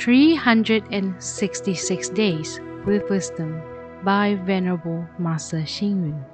366 Days with Wisdom by Venerable Master Xing Yun.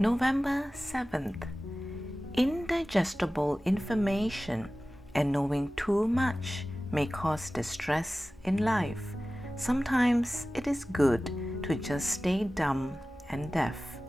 November 7th. Indigestible information and knowing too much may cause distress in life. Sometimes it is good to just stay dumb and deaf.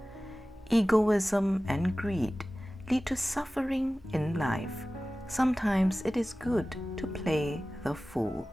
Egoism and greed lead to suffering in life. Sometimes it is good to play the fool.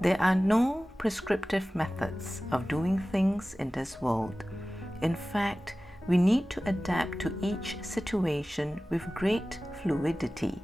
There are no prescriptive methods of doing things in this world. In fact, we need to adapt to each situation with great fluidity.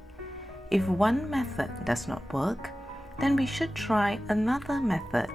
If one method does not work, then we should try another method.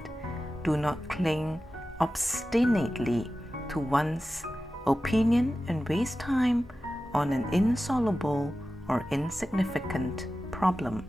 Do not cling obstinately to one's opinion and waste time on an insoluble or insignificant problem.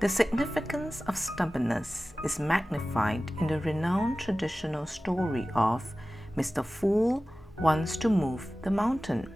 The significance of stubbornness is magnified in the renowned traditional story of Mr. Fool wants to move the mountain.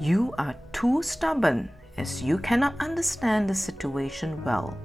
You are too stubborn as you cannot understand the situation well,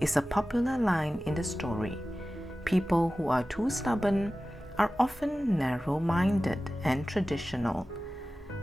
is a popular line in the story. People who are too stubborn are often narrow minded and traditional.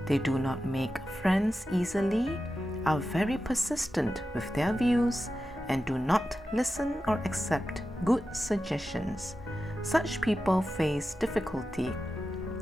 They do not make friends easily, are very persistent with their views, and do not listen or accept good suggestions. Such people face difficulty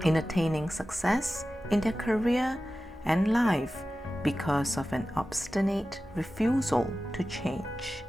in attaining success in their career and life because of an obstinate refusal to change.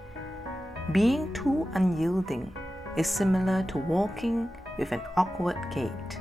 Being too unyielding is similar to walking with an awkward gait.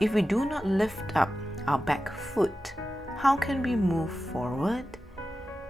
If we do not lift up our back foot, how can we move forward?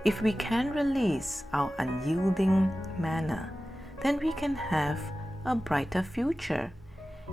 If we can release our unyielding manner, then we can have a brighter future.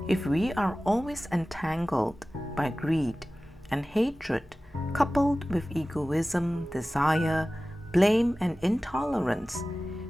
If we are always entangled by greed and hatred, coupled with egoism, desire, blame, and intolerance,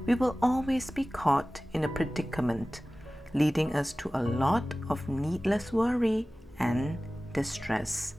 we will always be caught in a predicament, leading us to a lot of needless worry and distress.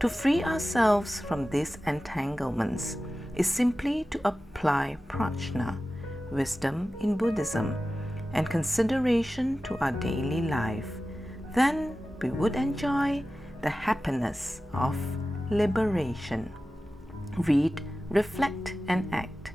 To free ourselves from these entanglements is simply to apply prajna, wisdom in Buddhism, and consideration to our daily life then we would enjoy the happiness of liberation. Read, reflect, and act.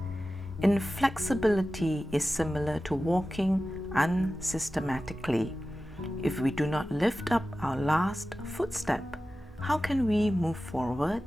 Inflexibility is similar to walking unsystematically. If we do not lift up our last footstep, how can we move forward?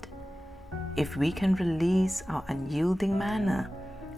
If we can release our unyielding manner,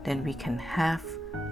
then we can have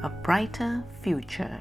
a brighter future.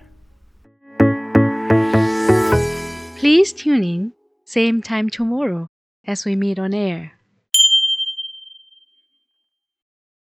Please tune in, same time tomorrow as we meet on air.